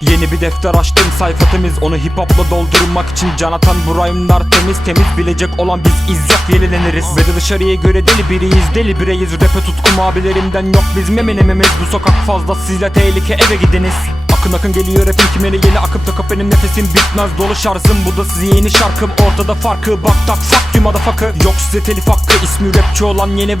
Yeni bir defter açtım sayfa temiz. Onu hip hopla doldurmak için can atan bu rhyme'lar temiz. Temiz bilecek olan biz iz yok yenileniriz. Ve de dışarıya göre deli biriyiz deli bireyiz. Rap'e tutkum abilerimden yok. Bizim eminemimiz Bu sokak fazlasıyla tehlike. Eve gidiniz Akın akın geliyor rapim kimene yeni akıp takıp benim nefesim bitmez. Dolu şarjım Bu da size yeni şarkım. Ortada farkı Bak tak fuck you motherfucker. Yok size telif hakkı ismi rapçi olan yeni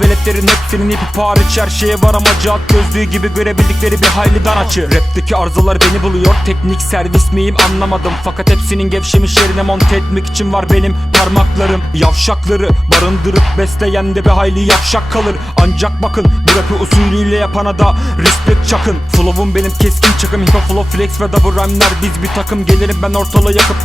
veletlerin hepsinin ipi hariç. Her şeye var ama cahat gözlüğü gibi görebildikleri bir hayli dar açı. Rapteki arızalar beni buluyor teknik servis miyim anlamadım. Fakat hepsinin gevşemiş yerine monte etmek için var benim parmaklarım. Yavşakları barındırıp besleyen de bir hayli yavşak kalır. Ancak bakın bu rapi usulüyle yapana da respect çakın. Flow'um benim keskin çakım hip hop flow flex ve double rhyme'ler biz bir takım Gelirim. Ben ortalığı yakıp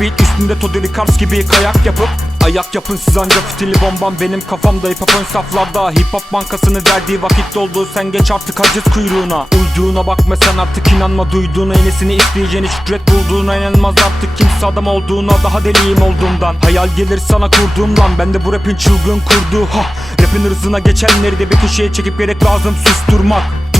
beat üstünde Toddy Rickards gibi kayak yapıp Ayak yapın siz ancak fitili bombam. Benim kafamda hip hop ön saflarda Hip hop bankasını verdiği vakit doldu sen geç artık haciz kuyruğuna. Uyduğuna bakma sen artık inanma duyduğuna yenisini isteyeceğini şükret bulduğuna inanmaz artık. Kimse adam olduğuna daha deliyim olduğumdan. Hayal gelir sana kurduğumdan ben de bu rapin çılgın kurduğu ha. Rapin hırsına geçenleri de bir köşeye çekip gerek lazım susturmak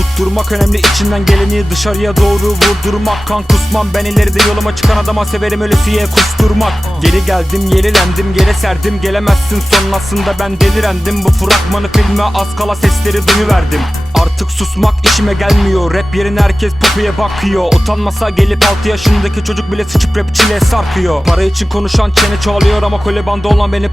Tutturmak önemli içinden geleni dışarıya doğru vurdurmak. Kan kusmam ben ileride yoluma çıkan adama severim ölesiye kusturmak. Geri geldim yerilendim yere serdim gelemezsin sonrasında ben delirendim. Bu fragmanı filme az kala sesleri duyuverdim. Artık susmak işime gelmiyor Rap yerine herkes popüye bakıyor. Utanmasa gelip 6 yaşındaki çocuk bile sıçıp rapçiliğe sarkıyor. Para için konuşan çene çoğalıyor ama kole bandı olan beni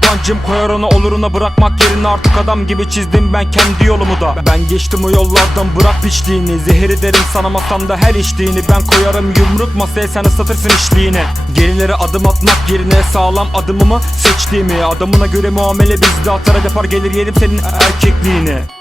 pancım koyar onu oluruna bırakmak yerine artık adam gibi çizdim ben kendi yolumu da. Ben geçtim o yollardan bırak piçliğini Zehir ederim sana masamda her içtiğini. Ben koyarım yumruk masaya sen ıslatırsın içliğini. Gerilere adım atmak yerine sağlam adımımı seçtiğimi Adamına göre muamele bizde atar. Yapar gelir yerim senin erkekliğini